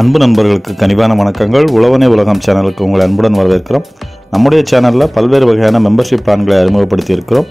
அன்பு நண்பர்களுக்கு கனிவான வணக்கங்கள். உழவனே உலகம் சேனலுக்கு உங்களை அன்புடன் வரவேற்கிறோம். நம்முடைய சேனலில் பல்வேறு வகையான மெம்பர்ஷிப் பிளான்களை அறிமுகப்படுத்தி இருக்கிறோம்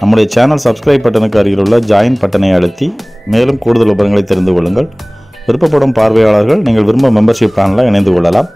நம்முடைய சேனல் சப்ஸ்கிரைப் பட்டனுக்கு அருகில் உள்ள ஜாயின் பட்டனை அழுத்தி மேலும் கூடுதல் விவரங்களை தெரிந்து கொள்ளுங்கள். விருப்பப்படும் பார்வையாளர்கள் நீங்கள் விரும்பும் மெம்பர்ஷிப் பிளானில் இணைந்து கொள்ளலாம்.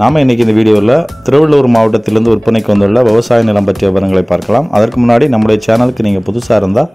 நாம் இன்றைக்கி இந்த வீடியோவில் திருவள்ளூர் மாவட்டத்திலிருந்து விற்பனைக்கு வந்துள்ள விவசாய நிலம் பற்றிய விவரங்களை பார்க்கலாம். அதற்கு முன்னாடி நம்முடைய சேனலுக்கு நீங்கள் புதுசாக இருந்தால்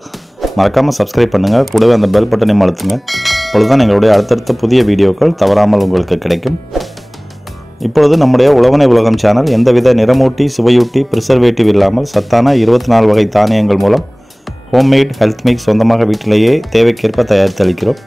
மறக்காமல் சப்ஸ்கிரைப் பண்ணுங்கள் கூடவே அந்த பெல் பட்டனையும் அழுத்துங்க. அப்பொழுதுதான் எங்களுடைய அடுத்தடுத்த புதிய வீடியோக்கள் தவறாமல் உங்களுக்கு கிடைக்கும். இப்பொழுது நம்முடைய உழவனை உலகம் சேனல் எந்தவித நிறமூட்டி சுவையூட்டி ப்ரிசர்வேட்டிவ் இல்லாமல் சத்தான இருபத்தி நாலு வகை தானியங்கள் மூலம் ஹோம்மேட் ஹெல்த் மிக்ஸ் சொந்தமாக வீட்டிலேயே தேவைக்கேற்ப தயாரித்து அளிக்கிறோம்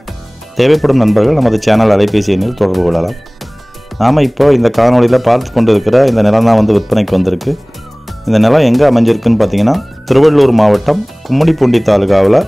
தேவைப்படும் நண்பர்கள் நமது சேனல் அலைபேசி எண்ணில் தொடர்பு கொள்ளலாம். நாம் இப்போ இந்த காணொலியில் பார்த்து கொண்டு இருக்கிற இந்த நிலம் தான் வந்து விற்பனைக்கு வந்திருக்கு. இந்த நிலம் எங்கே அமைஞ்சிருக்குன்னு பார்த்தீங்கன்னா திருவள்ளூர் மாவட்டம் கும்மிடிப்பூண்டி தாலுகாவில்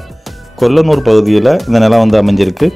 கொல்லனூர் பகுதியில் இந்த நிலம் வந்து அமைஞ்சிருக்கு.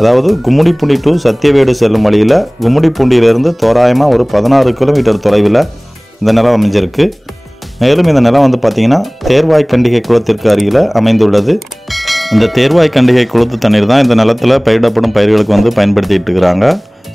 அதாவது கும்முடிப்பூண்டி டு சத்தியவேடு செல்லும் வழியில் கும்முடிப்பூண்டியிலிருந்து தோராயமாக ஒரு பதினாறு கிலோமீட்டர் தொலைவில் இந்த நிலம் அமைஞ்சிருக்கு. மேலும் இந்த நிலம் வந்து பார்த்திங்கன்னா தேர்வாய் கண்டிகை குளத்திற்கு அருகில் அமைந்துள்ளது. இந்த தேர்வாய் கண்டிகை குளத்து தண்ணீர் தான் இந்த நிலத்தில் பயிரிடப்படும் பயிர்களுக்கு வந்து பயன்படுத்திகிட்டு இருக்கிறாங்க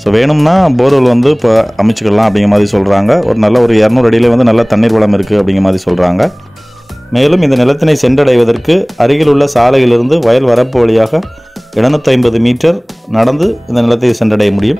ஸோ வேணும்னா போர்வெல் வந்து இப்போ அமைச்சுக்கலாம் அப்படிங்கிற மாதிரி சொல்கிறாங்க ஒரு நல்ல ஒரு இரநூறு அடியில் வந்து நல்ல தண்ணீர் வளம் இருக்குது அப்படிங்கிற மாதிரி சொல்கிறாங்க மேலும் இந்த நிலத்தினை சென்றடைவதற்கு அருகில் உள்ள சாலையிலிருந்து வயல் வரப்பு வழியாக 750 மீட்டர் நடந்து இந்த நிலத்தை சென்றடைய முடியும்.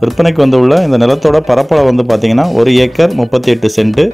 விற்பனைக்கு வந்துள்ள இந்த நிலத்தோட பரப்பளவு வந்து பார்த்திங்கன்னா ஒரு ஏக்கர் முப்பத்தி எட்டு சென்ட்டு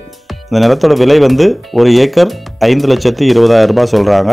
இந்த நிலத்தோட விலை வந்து ஒரு ஏக்கர் ஐந்து லட்சத்தி இருபதாயிரம் ரூபாய் சொல்கிறாங்க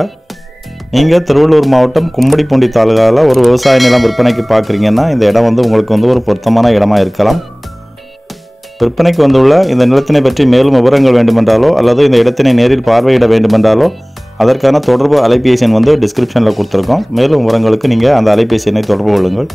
நீங்கள் திருவள்ளூர் மாவட்டம் கும்படிப்பூண்டி தாலுகாவில் ஒரு விவசாய நிலம் விற்பனைக்கு பார்க்குறீங்கன்னா இந்த இடம் வந்து உங்களுக்கு வந்து ஒரு பொருத்தமான இடமா இருக்கலாம். விற்பனைக்கு வந்துள்ள இந்த நிலத்தினை பற்றி மேலும் விவரங்கள் வேண்டுமென்றாலோ அல்லது இந்த இடத்தினை நேரில் பார்வையிட வேண்டுமென்றாலோ அதற்கான தொடர்பு அலைபேசி எண் வந்து டிஸ்கிரிப்ஷனில் கொடுத்துருக்கோம். மேலும் விவரங்களுக்கு நீங்கள் அந்த அலைபேசி எண்ணை தொடர்பு கொள்ளுங்கள்.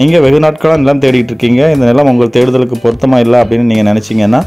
நீங்கள் வெகு நாட்களாக நிலம் தேடிட்டு இருக்கீங்க. இந்த நிலம் உங்கள் தேடுதலுக்கு பொருத்தமாக இல்லை அப்படின்னு நீங்கள் நினச்சிங்கன்னா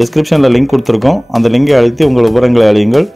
டிஸ்கிரிப்ஷனில் லிங்க் கொடுத்துருக்கோம். அந்த லிங்கை அழுத்தி உங்கள் விவரங்களை அழியுங்கள்.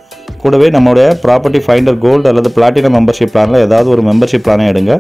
கூடவே நம்மளுடைய ப்ராப்பர்ட்டி ஃபைண்டர் கோல்டு அல்லது பிளாட்டினம் மெம்பர்ஷிப் பிளானில் ஏதாவது ஒரு மெம்பர்ஷிப் பிளானை எடுங்க.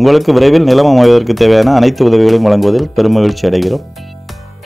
உங்களுக்கு விரைவில் நிலம் அமைவதற்கு தேவையான அனைத்து உதவிகளையும் வழங்குவதில் பெருமகிழ்ச்சி அடைகிறோம்.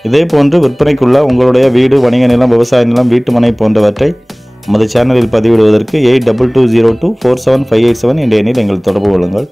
இதே போன்று விற்பனைக்குள்ள உங்களுடைய வீடு வணிக நிலம் விவசாய நிலம் வீட்டுமனை போன்றவற்றை நமது சேனலில் பதிவிடுவதற்கு eight double two zero two four seven five eight seven என்ற எண்ணில் எங்கள் தொடர்பு கொள்ளுங்கள்.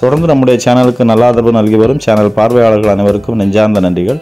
தொடர்ந்து நம்முடைய சேனலுக்கு நல்ல ஆதரவு நல்கி வரும் சேனல் பார்வையாளர்கள் அனைவருக்கும் நெஞ்சார்ந்த நன்றிகள்.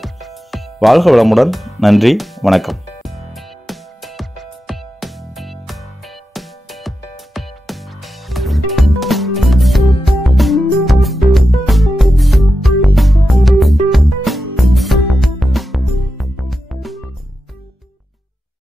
வாழ்க வளமுடன். நன்றி. வணக்கம்.